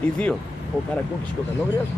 οι δύο, ο Καρακούκης και ο Καλόγριας,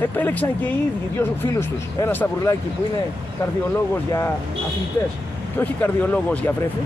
επέλεξαν και οι ίδιοι δύο φίλους τους. Ένας σταυρουλάκι που είναι καρδιολόγος για αθλητές και όχι καρδιολόγος για βρέφη,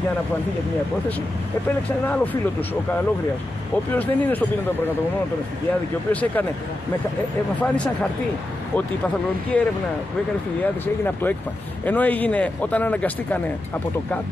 για να αποφανθεί για μια υπόθεση, επέλεξαν ένα άλλο φίλο τους, ο Καλόγριας, ο οποίος δεν είναι στον πίνακα των πραγματογνώμων των Ευτυχιάδη και ο οποίος έκανε, με, ε, ε, εμφάνισαν χαρτί ότι η παθολογική έρευνα που έκανε ο Ευτυχιάδη έγινε από το ΕΚΠΑ. Ενώ έγινε όταν αναγκαστήκανε από το ΚΑΤ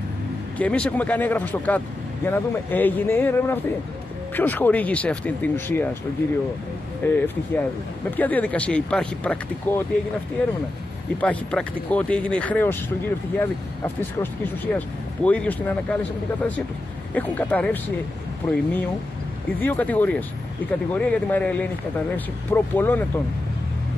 και εμείς έχουμε κάνει έγγραφο στο ΚΑΤ για να δούμε, έγινε η έρευνα αυτή. Ποιος χορήγησε αυτή την ουσία στον κύριο ε, Ευτυχιάδη; Με ποια διαδικασία; Υπάρχει πρακτικό ότι έγινε αυτή η έρευνα; Υπάρχει πρακτικό ότι έγινε η χρέωση στον κύριο Ευτυχιάδη αυτής της χρωστικής ουσίας που ο ίδιος την ανακάλεσε με την κατάθεσή του; Έχουν καταρρεύσει προημίου οι δύο κατηγορίες. Η κατηγορία για τη Μαρία Ελένη έχει καταρρεύσει προ πολλών ετών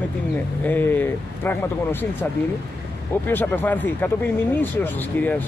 με την ε, πραγματογνωσία Τσαντήρη, ο οποίος απεφάνθη κατόπιν μηνύσεως της κυρίας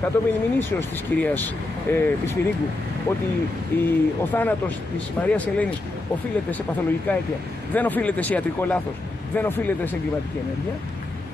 κατόπιν μηνύσεως της κυρίας ε, Πισφυρίγκου ότι η, ο θάνατος της Μαρίας Ελένης οφείλεται σε παθολογικά αίτια, δεν οφείλεται σε ιατρικό λάθος, δεν οφείλεται σε εγκληματική ενέργεια,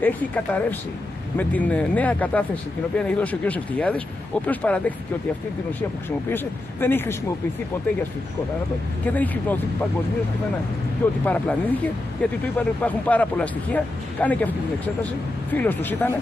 έχει καταρρεύσει με την ε, νέα κατάθεση την οποία έχει δώσει ο κ. Ευτυχιάδης, ο οποίος παραδέχθηκε ότι αυτή την ουσία που χρησιμοποίησε δεν έχει χρησιμοποιηθεί ποτέ για σφυγικό θάνατο και δεν έχει χρησιμοποιηθεί παγκοσμίως πουθενά. Και ότι παραπλανήθηκε γιατί του είπαν ότι υπάρχουν πάρα πολλά στοιχεία, κάνε και αυτή την εξέταση. Φίλος τους ήταν,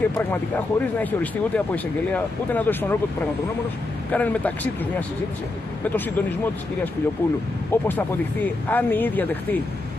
και πραγματικά χωρίς να έχει οριστεί ούτε από εισαγγελία ούτε να δώσει τον όρο του πραγματογνώμονος, κάνανε μεταξύ τους μια συζήτηση με το συντονισμό της κυρίας Πιλιοπούλου, όπως θα αποδειχθεί αν η ίδια δεχτεί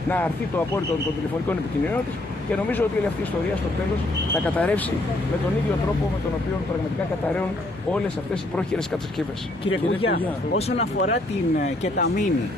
να αρθεί το απόρριτο των τηλεφωνικών επικοινωνιών της και νομίζω ότι όλη αυτή η ιστορία στο τέλος θα καταρρεύσει με τον ίδιο τρόπο με τον οποίο πραγματικά καταραίουν όλες αυτές οι πρόχειρες κατασκευές. Κύριε Κουριά, όσον αφορά την ε, κεταμίνη,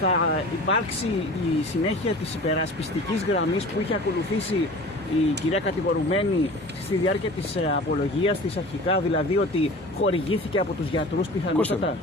θα υπάρξει η συνέχεια της υπερασπιστικής γραμμής που είχε ακολουθήσει η κυρία κατηγορουμένη στη διάρκεια της ε, απολογίας της αρχικά, δηλαδή ότι χορηγήθηκε από τους γιατρούς πιθανότατα;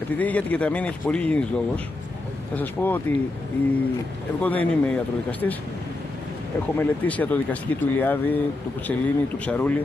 Επειδή για την κεταμίνη έχει πολύ γίνει λόγος, θα σας πω ότι η... εγώ δεν είμαι ιατροδικαστής, Έχω μελετήσει ιατροδικαστική του Ηλιάδη, του Κουτσελίνη, του Ψαρούλη,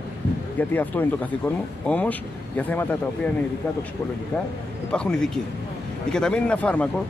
γιατί αυτό είναι το καθήκον μου. Όμως, για θέματα τα οποία είναι ειδικά τοξικολογικά, υπάρχουν ειδικοί. Η κεταμίνη είναι ένα φάρμακο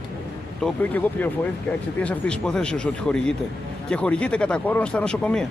το οποίο και εγώ πληροφορήθηκα εξαιτίας αυτής της υπόθεση ότι χορηγείται. Και χορηγείται κατά κόρον στα νοσοκομεία.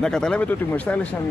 Να καταλάβετε ότι μου εστάλησαν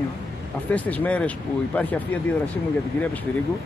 αυτές τις μέρες που υπάρχει αυτή η αντίδρασή μου για την κυρία Πεσπυρίγκου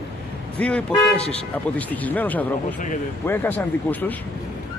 δύο υποθέσεις από δυστυχισμένους ανθρώπους που έχασαν δικούς τους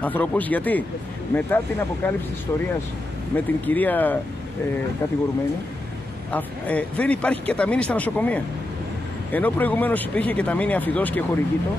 ανθρώπους γιατί μετά την αποκάλυψη της ιστορίας με την κυρία ε, κατηγορουμένη ε, δεν υπάρχει κεταμίνη στα νοσοκομεία. Ενώ προηγουμένως υπήρχε κεταμίνη αφιδός και χορηγήτο,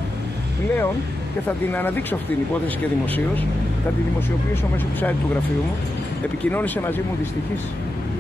πλέον και θα την αναδείξω αυτή την υπόθεση και δημοσίως. Θα τη δημοσιοποιήσω μέσω του site του γραφείου μου. Επικοινώνησε μαζί μου δυστυχής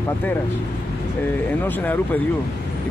πατέρας ε, ενός νεαρού παιδιού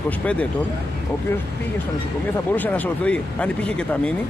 25 ετών, ο οποίος πήγε στο νοσοκομείο, θα μπορούσε να σωθεί αν υπήρχε και ταμίνη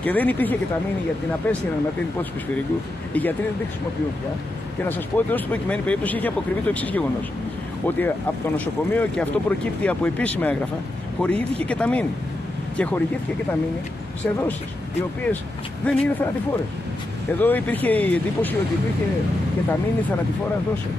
και δεν υπήρχε και ταμίνη για την απέσυραν με την υπόθεση του Σπυρικού. Οι γιατροί δεν την χρησιμοποιούν πια. Και να σας πω ότι ω στην προκειμένη περίπτωση είχε αποκριβεί το εξής γεγονός. Ότι από το νοσοκομείο και αυτό προκύπτει από επίσημα έγγραφα, χορηγήθηκε και ταμίνη και χορηγήθηκε και τα μήνυ σε δόσεις, οι οποίες δεν είναι θανατηφόρες. Εδώ υπήρχε η εντύπωση ότι υπήρχε και τα μήνυ θανατηφόρα δόση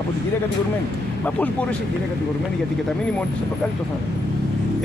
από την κυρία κατηγορμένη. Μα πώς μπορούσε η κυρία κατηγορμένη, γιατί και τα μήνυ μόνη της θα το κάνει το θάνατο.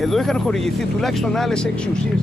Εδώ είχαν χορηγηθεί τουλάχιστον άλλες έξι ουσίες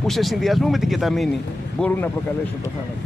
που σε συνδυασμό με την κεταμίνη μπορούν να προκαλέσουν το θάνατο.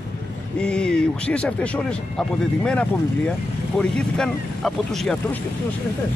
Οι ουσίες αυτές όλες αποδεδειγμένα από βιβλία χορηγήθηκαν από τους γιατρούς και τους νοσηλευτές.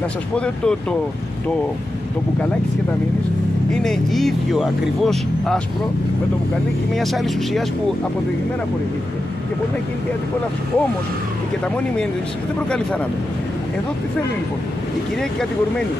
Να σας πω ότι το, το, το, το μπουκαλάκι της κεταμίνης είναι ίδιο ακριβώς άσπρο με το μπουκαλάκι μιας άλλης ουσίας που αποδεδειγμένα χορηγήθηκε και μπορεί να γίνει ιατρικό λάθο. Όμως η κεταμόνιμη ένδειξη δεν προκαλεί θάνατο. Εδώ τι θέλει λοιπόν; Η κυρία και κατηγορημένη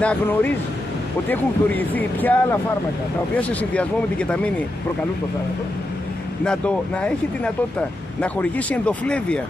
να γνωρίζει ότι έχουν χορηγηθεί ποια άλλα φάρμακα τα οποία σε συνδυασμό με την κεταμίνη προκαλούν το θάνατο, να, το, να έχει δυνατότητα να χορηγήσει ενδοφλέβεια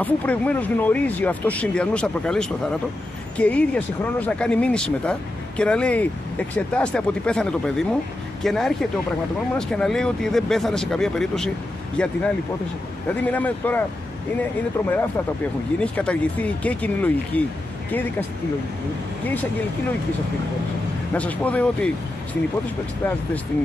αφού προηγουμένως γνωρίζει αυτός ο συνδυασμός θα προκαλέσει το θάνατο και η ίδια συγχρόνως να κάνει μήνυση μετά και να λέει εξετάστε από τι πέθανε το παιδί μου και να έρχεται ο πραγματογνώμονας και να λέει ότι δεν πέθανε σε καμία περίπτωση για την άλλη υπόθεση. Δηλαδή μιλάμε τώρα, είναι, είναι τρομερά αυτά τα οποία έχουν γίνει. Έχει καταργηθεί και η κοινή λογική και η δικαστική λογική και η εισαγγελική λογική σε αυτή την υπόθεση. Να σας πω δε ότι στην υπόθεση που εξετάζεται στην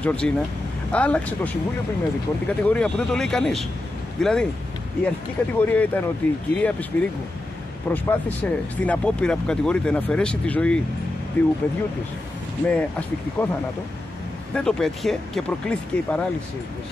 Τζορτζίνα άλλαξε το Συμβούλιο Πριμεδικών την κατηγορία που δεν το λέει κανείς. Δηλαδή, η αρχική κατηγορία ήταν ότι η κυρία Πισπυρίκου προσπάθησε στην απόπειρα που κατηγορείται να αφαιρέσει τη ζωή του παιδιού της με ασφικτικό θάνατο. Δεν το πέτυχε και προκλήθηκε η παράλυση της,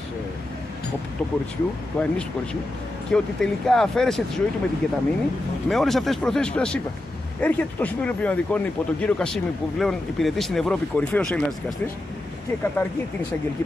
ε, του κοριτσιού, του του κοριτσιού και ότι τελικά αφαίρεσε τη ζωή του με την κεταμίνη με όλες αυτές τις προθέσεις που σας είπα. Έρχεται το Συμβούλιο Ποιοδικών υπό τον κύριο Κασίμη που πλέον υπηρετεί στην Ευρώπη κορυφαίος Έλληνας δικαστής και καταργεί την εισαγγελική